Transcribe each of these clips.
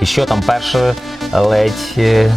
І що там перший ледь е,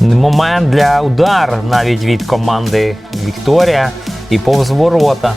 момент для удар навіть від команди Вікторія і повз ворота.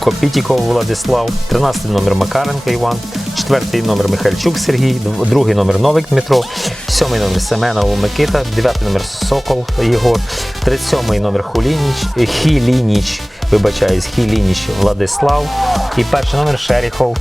Копітіков Владислав, 13 номер Макаренко Іван, 4 номер Михальчук Сергій, 2 номер Новик Дмитро, 7 номер Семенов Микита, 9 номер Сокол Єгор, 37 номер Хулініч, Хілініч, вибачаюсь, Хілініч Владислав і перший номер Шеріхов.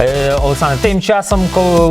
Е, Олександр, тим часом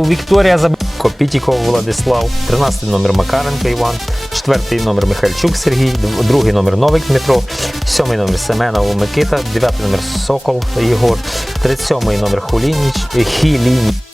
Вікторія заб... Копітіков Владислав, 13 номер Макаренко Іван, 4 номер Михальчук Сергій, 2 номер Новик Дмитро, 7 номер Семенов Микита, 9 номер Сокол Єгор, 37 номер Хулініч, Хілініч.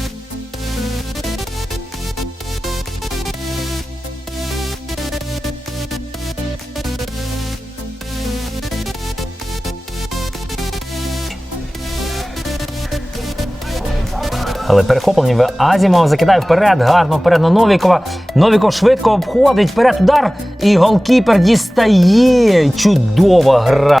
Але перехоплені в Азімов закидає вперед, гарно вперед на Новікова. Новіков швидко обходить, вперед удар. І голкіпер дістає. Чудова гра.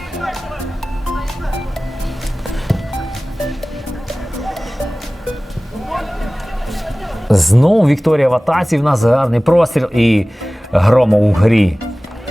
Знову Вікторія в атаці. В нас гарний простріл і Громов у грі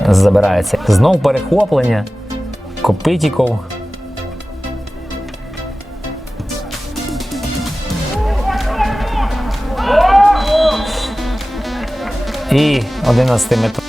забирається. Знову перехоплення. Копитіков. І 11 метр.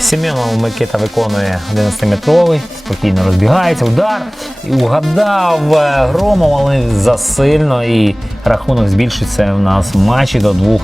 Семенов Микита виконує 11-метровий, спокійно розбігається, удар. І угадав громом, Громов, але засильно. І рахунок збільшиться в нас в матчі до двох.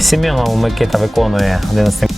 Семенов Микита виконує 11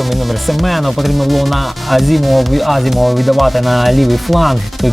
Сьомий номер Семенов, потрібно було на Азімова, Азімова віддавати на лівий фланг. Той,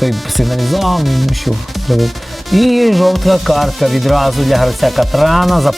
той сигналізував, ну що робив. І жовта картка відразу для гравця Катрана.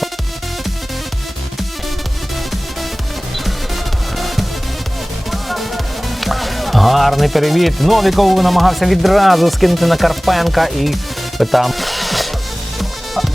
Гарний перевід. Новіков намагався відразу скинути на Карпенка і там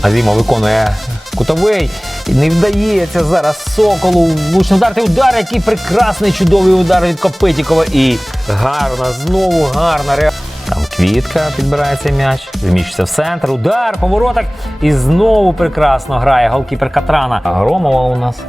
Азімов виконує кутовий. Не вдається зараз Соколу влучно вдарити удар, який прекрасний, чудовий удар від Копитікова. І гарна, знову гарна реакція. Там квітка підбирає цей м'яч, зміщується в центр, удар, повороток. І знову прекрасно грає голкіпер Катрана. А Громова у нас.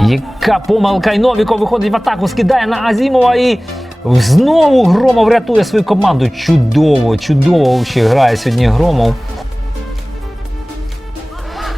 Яка помилка, і Новіков виходить в атаку, скидає на Азімова і знову Громов рятує свою команду. Чудово, чудово ще грає сьогодні Громов.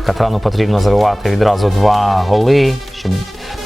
Катрану потрібно забивати відразу два голи, щоб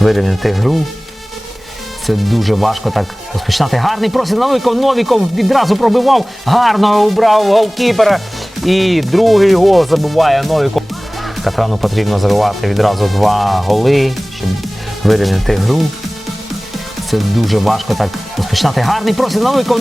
вирівняти гру. Це дуже важко так розпочинати. Гарний просить Новіков. Новіков відразу пробивав, гарно убрав голкіпера. І другий гол забиває Новіков. Катрану потрібно забивати відразу два голи, щоб вирівняти гру. Це дуже важко так розпочинати. Гарний просить Новіков.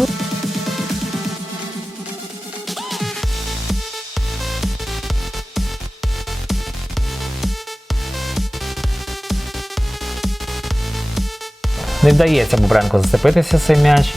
Не вдається Бубренко зацепитися цей м'яч.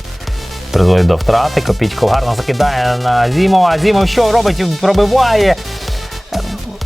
Призводить до втрати. Копітько гарно закидає на Зімова. Зімов що робить? Пробиває.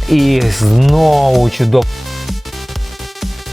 І знову чудово.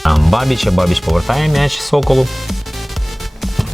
Там Бабіча. Бабіч повертає м'яч Соколу.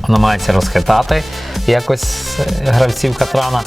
Намагається розхитати якось е, гравців Катрана.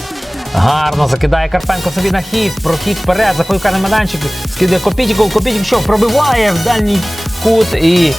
Гарно закидає Карпенко собі на хід, прохід вперед, заходить карний майданчик, скидає Копітіков, Копітік що пробиває в дальній кут і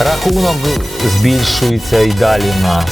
рахунок збільшується і далі в нас.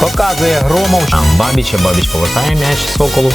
Показує Громов. Там Бабіча, Бабіч повертає м'яч Соколу.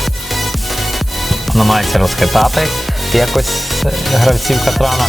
Намагається розхитати якось е, гравців Катрана.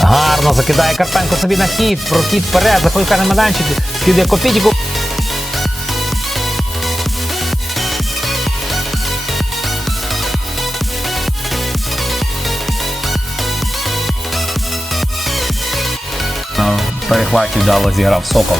Гарно закидає Карпенко собі на хід, прохід вперед, заходить на майданчик, скидає Копітіку. Перехваті вдало зіграв Сокол.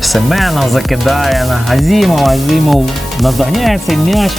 Семенов закидає на Газімова. Газімов наздоганяє цей м'яч.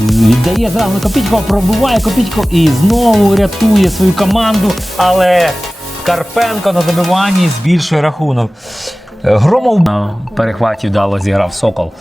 Віддає зразу на Копітькова, пробиває Копітьков і знову рятує свою команду. Але Карпенко на добиванні збільшує рахунок. Громов на перехваті вдало зіграв Сокол.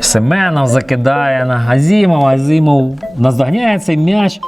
Семенов закидає на Газімов. Газімов наздоганяє цей м'яч,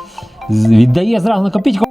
віддає зразу на Копітько.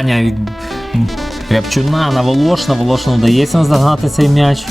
Аня від Рябчуна на Волошна. Волошину вдається наздогнати цей м'яч.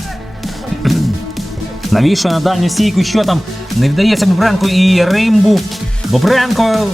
Навішує на дальню стійку, що там не вдається Бобренко і Римбу. Бобренко е,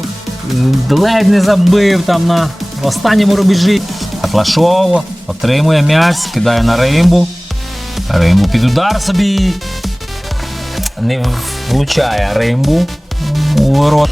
ледь не забив там на останньому рубежі. Атлашово отримує м'яч, скидає на Римбу. Римбу під удар собі. Не влучає Римбу у.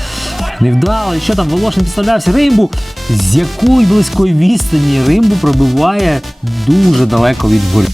Невдало, що там Волошин підставлявся. Римбу з якої близької відстані Римбу пробиває дуже далеко від голі.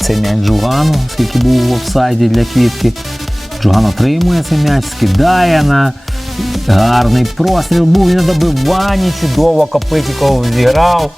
Це м'яч Джугану, оскільки був в офсайді для квітки. Джуган отримує цей м'яч, скидає на гарний простріл. Був і на добиванні, чудово Копитіков зіграв.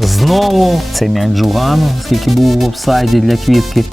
Знову цей м'яч Джугану, оскільки був в офсайді для квітки.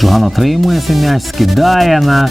Джуган отримує цей м'яч, скидає на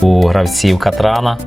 у гравців Катрана.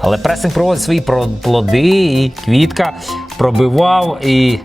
Але пресинг проводить свої плоди, і Квітка пробивав і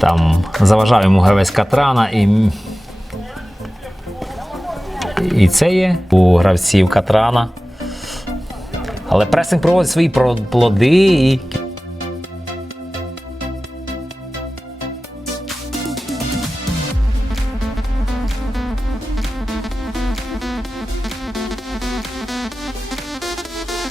там заважав йому гравець Катрана. І, і це є у гравців Катрана. Але пресинг проводить свої плоди і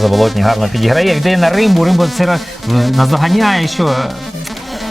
Заболотні гарно підіграє. Віддає на Римбу. Римбу це раз наздоганяє, що е,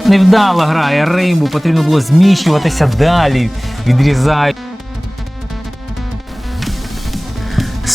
невдало грає Римбу. Потрібно було зміщуватися далі. Відрізає.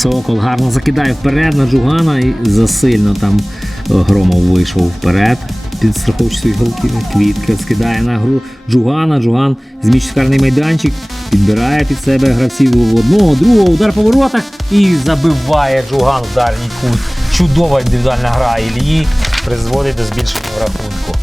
Сокол гарно закидає вперед на Джугана і засильно там Громов вийшов вперед. Підстраховуючи свої голки, квітка скидає на гру Джугана. Джуган зміщує карний майданчик, підбирає під себе гравців одного, другого, удар по воротах і забиває Джуган в дальній кут. Чудова індивідуальна гра Ілії призводить до збільшення рахунку.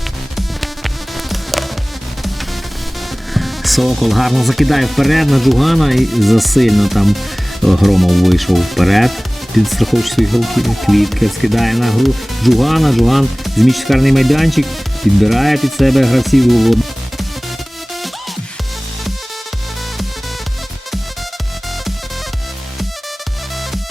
Сокол гарно закидає вперед на Джугана і засильно там Громов вийшов вперед. Підстраховуючи свої голки, квітка скидає на гру Джугана. Джуган зміщує карний майданчик, підбирає під себе гравців.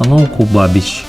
Обстановку Бабіч.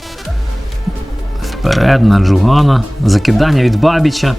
Вперед на Джугана. Закидання від Бабіча.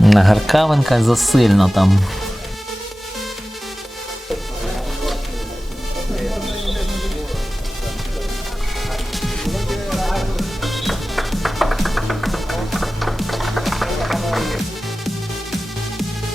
На Гаркавенка засильно там.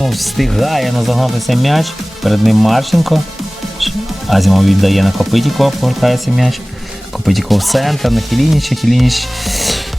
Ну, Встигає назагнатися м'яч. Перед ним Марченко. Азімов віддає на Копитікова, повертається м'яч. Копитіков в центр, на Хілініча. Хілініч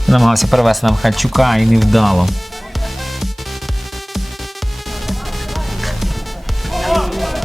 намагався перевести на Михальчука і не вдало.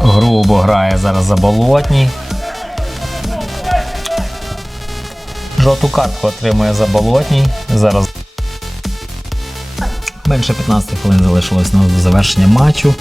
Грубо грає зараз заболотній. Жовту картку отримує заболотній. Зараз менше 15 хвилин залишилось до завершення матчу.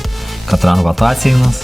Катран в атаці у нас.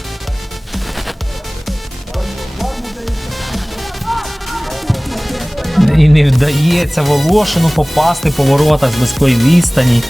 І не вдається Волошину попасти по воротах з близької відстані.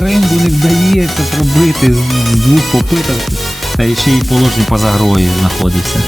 Римбу не вдається пробити з, двох попиток, та ще й положення поза грою знаходився.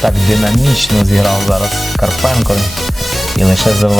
Так динамічно зіграв зараз Карпенко. І лише за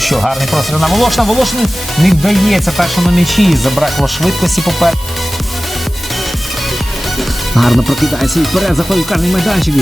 що гарний простріл на Волошина. Волошин не вдається першому на м'ячі. Забракло швидкості попереду. Гарно прокидається вперед, заходить в карний майданчик,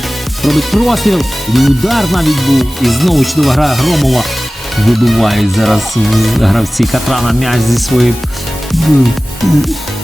робить простріл, і удар навіть був. І знову чудова гра Громова. Вибивають зараз гравці Катрана м'яч зі своєї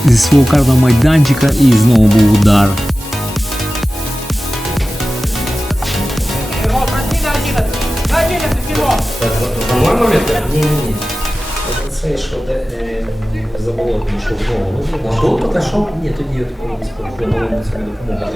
зі свого карного майданчика і знову був удар. Момент? Ні, ні, ні. Це що де е, заболотний, що в ногу. Ну, а тут покашов? Ні, тоді от коли спорт, я голову це не допомогу.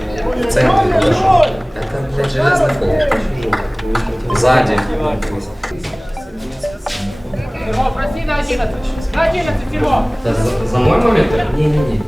Це не покашов. Це, блядь, железний фол. Ззаді. Прости на 11. На 11, Тимон. За, мой момент? Ні, ні, ні.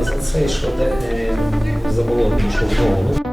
За що де е, заболотний, що в ногу.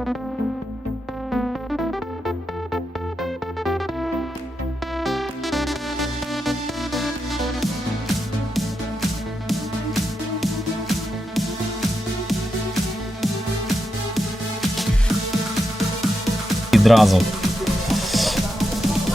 Відразу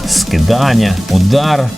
скидання, удар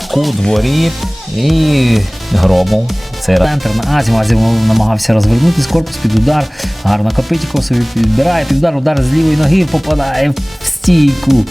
в кут воріт і громов. Це центр на Азіму. Азімов намагався розвернути з корпус під удар. Гарно Копитіков собі підбирає під удар, удар з лівої ноги попадає в стійку.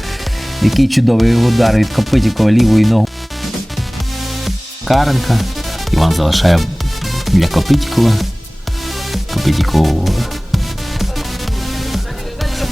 Який чудовий удар від Копитікова лівої ноги. Каренка. Іван залишає для Копитікова. Копитіков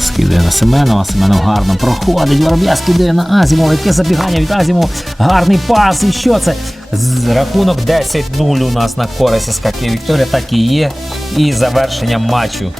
скидає на Семенова. Семенов гарно проходить. Вороб'я скидає на Азімова. Яке забігання від Азімова. Гарний пас. І що це? З- Рахунок 10-0 у нас на користь СК Київ Вікторія, так і є. І завершення матчу.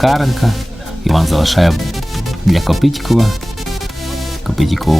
Каренка. Іван залишає для Копитікова. Копитіков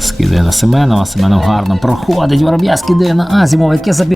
скидає на Семенова. Семенов гарно проходить. Вороб'я скидає на Азімова. Яке забігання.